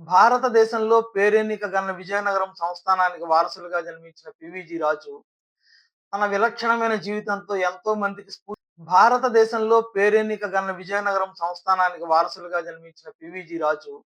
భారతదేశంలో పేరెన్నిక గన్న విజయనగరం సంస్థానానికి వారసులుగా జన్మించిన పివిజి రాజు తన విలక్షణమైన జీవితంతో ఎంతో మందికి స్ఫూర్తి భారతదేశంలో పేరెన్నిక గన్న విజయనగరం సంస్థానానికి వారసులుగా జన్మించిన పివిజి రాజు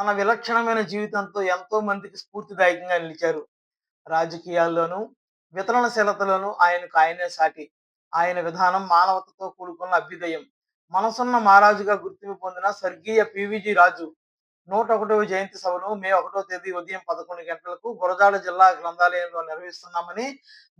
తన విలక్షణమైన జీవితంతో ఎంతో మందికి స్ఫూర్తిదాయకంగా నిలిచారు. రాజకీయాల్లోనూ వితరణశీలతలోనూ ఆయనకు ఆయనే సాటి. ఆయన విధానం మానవతతో కూడుకున్న అభ్యుదయం. మనసున్న మహారాజుగా గుర్తింపు పొందిన స్వర్గీయ పివిజి రాజు నూట ఒకటవ జయంతి సభను మే ఒకటో తేదీ ఉదయం పదకొండు గంటలకు గురజాడ జిల్లా గ్రంథాలయంలో నిర్వహిస్తున్నామని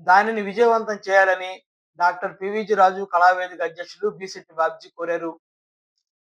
దానిని విజయవంతం చేయాలని డాక్టర్ పివిజి రాజు కళావేదిక అధ్యక్షుడు బిశెట్టి బాబ్జీ కోరారు.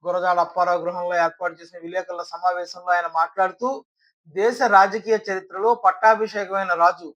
గురజాడ అప్పారావు గృహంలో ఏర్పాటు చేసిన విలేకరుల సమావేశంలో ఆయన మాట్లాడుతూ దేశ రాజకీయ చరిత్రలో పట్టాభిషేకమైన రాజు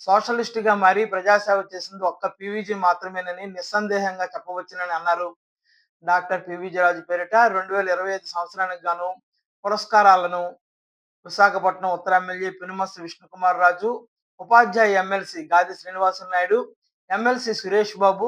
సోషలిస్ట్గా మారి ప్రజాసేవ చేసింది ఒక్క పివిజి మాత్రమేనని నిస్సందేహంగా చెప్పవచ్చునని అన్నారు. డాక్టర్ పివిజి రాజు పేరిట రెండు వేల ఇరవై ఐదు సంవత్సరానికి గాను పురస్కారాలను విశాఖపట్నం ఉత్తర ఎమ్మెల్యే పినుమస్ విష్ణుకుమార్ రాజు ఉపాధ్యాయ MLC Gadi Srinivasa Naidu MLC Suresh Babu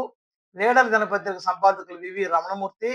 Leader దినపత్రిక సంపాదకులు వివి రమణమూర్తి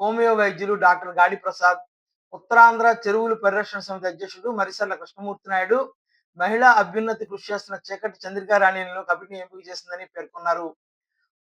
హోమియో వైద్యులు డాక్టర్ గాడి ప్రసాద్ ఉత్తరాంధ్ర చెరువులు పరిరక్షణ సమితి అధ్యక్షుడు మరిసర్ల కృష్ణమూర్తి నాయుడు మహిళా అభ్యున్నతి కృషి చేస్తున్న చీకటి చంద్రికారాణిలను కమిటీ ఎంపిక చేసిందని పేర్కొన్నారు.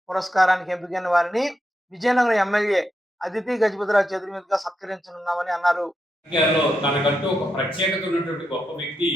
పురస్కారానికి ఎంపికైన వారిని విజయనగరం ఎమ్మెల్యే అదితి గజపతిరావు చేతుల మీదుగా సత్కరించనున్నామని అన్నారు. రాజకీయాల్లో తనకంటూ ఒక ప్రత్యేకత ఉన్నటువంటి గొప్ప వ్యక్తి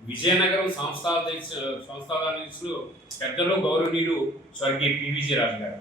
విజయనగరం సంస్థాధ్యక్ష సంస్థాధ్యక్షులు పెద్దలు గౌరవనీయులు స్వర్గీయ పివిజి రాజు గారు.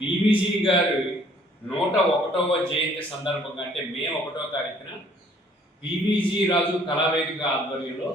పివిజి గారు నూట ఒకటవ జయంతి సందర్భంగా అంటే మే ఒకటవ తారీఖున పివిజి రాజు కళావేదిక ఆధ్వర్యంలో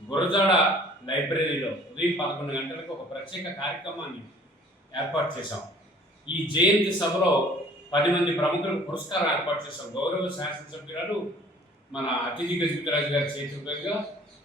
గురజాడ లైబ్రరీలో ఉదయం పదకొండు గంటలకు ఒక ప్రత్యేక కార్యక్రమాన్ని ఏర్పాటు చేశాం. ఈ జయంతి సభలో పది మంది ప్రముఖులకు పురస్కారం ఏర్పాటు చేశాం గౌరవ శాసనసభ్యురాలు మన అతిథి గజపతిరాజు గారి చేతులుగా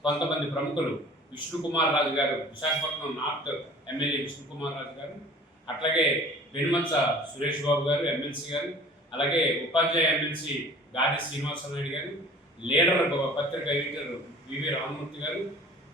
కొంతమంది ప్రముఖులు విష్ణుకుమార్ రాజు గారు విశాఖపట్నం నార్త్ ఎమ్మెల్యే విష్ణుకుమార్ రాజు గారు అట్లాగే వెనుమచ్చ సురేష్ బాబు గారు ఎమ్మెల్సీ గారు అలాగే ఉపాధ్యాయ ఎమ్మెల్సీ గాది శ్రీనివాసనాయుడు గారు లీడర్ పత్రిక ఎడిటర్ వివి రామమూర్తి గారు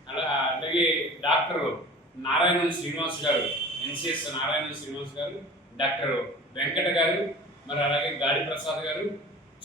అలా అలాగే డాక్టర్ నారాయణ శ్రీనివాస్ గారు ఎన్సిఎస్ నారాయణ శ్రీనివాస్ గారు డాక్టర్ వెంకట గారు మరి అలాగే గాడి ప్రసాద్ గారు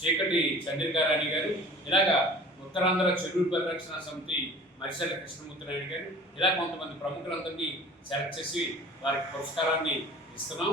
చీకటి చంద్రికారాణి గారు ఇలాగా ఉత్తరాంధ్ర చెరువుల పరిరక్షణ సమితి మరిసెల కృష్ణమూర్తి నాయుడు గారు ఇలా కొంతమంది ప్రముఖులందరినీ సెలెక్ట్ చేసి వారికి పురస్కారాన్ని ఇస్తున్నాం.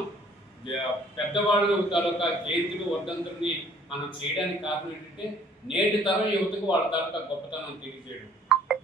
పెద్దవాళ్ళు తాలూకా జయంతులు వర్ధంతుల్ని మనం చేయడానికి కారణం ఏంటంటే నేటి తరం యువతకు వాళ్ళ తాలూకా గొప్పతనం తెలియజేయడం.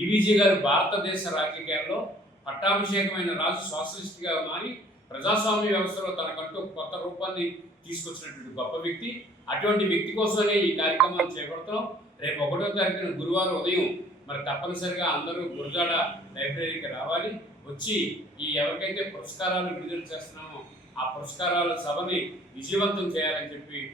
ఈవీజీ గారు భారతదేశ రాజకీయాల్లో పట్టాభిషేకమైన రాజు సోషలిస్ట్గా మారి ప్రజాస్వామ్య వ్యవస్థలో తనకంటూ కొత్త రూపాన్ని తీసుకొచ్చినటువంటి గొప్ప వ్యక్తి. అటువంటి వ్యక్తి కోసమే ఈ కార్యక్రమాలు చేపడతాం రేపు ఒకటో తారీఖున గురువారం ఉదయం మరి తప్పనిసరిగా అందరూ గురజాడ లైబ్రరీకి రావాలి. వచ్చి ఈ ఎవరికైతే పురస్కారాలు విడుదల చేస్తున్నామో ఆ పురస్కారాల సభని విజయవంతం చేయాలని చెప్పి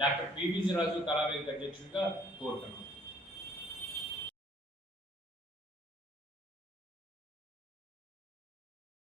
డాక్టర్ పివిజి రాజు కళావేదిక అధ్యక్షుడిగా కోరుతున్నాం.